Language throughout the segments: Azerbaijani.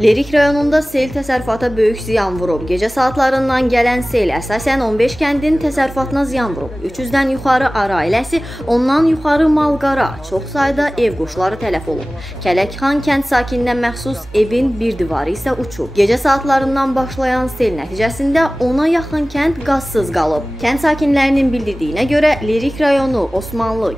Lerik rayonunda sel təsərrüfata böyük ziyan vurub. Gecə saatlarından gələn sel əsasən 15 kəndin təsərrüfatına ziyan vurub. 300-dən yuxarı ara ailəsi, ondan yuxarı malqara, çox sayda ev quşları tələf olub. Kələkxan kənd sakininə məxsus evin bir divarı isə uçub. Gecə saatlarından başlayan sel nəticəsində ona yaxın kənd qazsız qalıb. Kənd sakinlərinin bildirdiyinə görə Lerik rayonu, Osmanlı,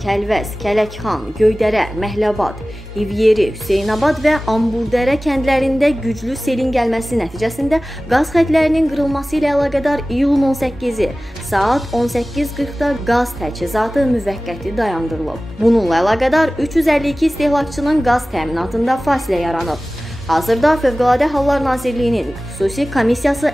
Kəlvəz, Kələkxan, Göydərə, Məhləbad, Hiviyeri, Hüseynabad və Amburdərə kəndlərində güclü selin gəlməsi nəticəsində qaz xətlərinin qırılması ilə əlaqədar iyulun 18-i saat 18:40-da qaz təchizatı müvəqqəti dayandırılıb. Bununla əlaqədar 352 istehlakçının qaz təminatında fasilə yaranıb. Hazırda Fövqəladə Hallar Nazirliyinin xüsusi komissiyası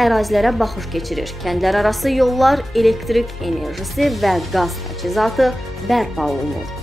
ərazilərə baxış keçirir. Kəndlər arası yollar, elektrik enerjisi və qaz təchizatı bərpa olunur.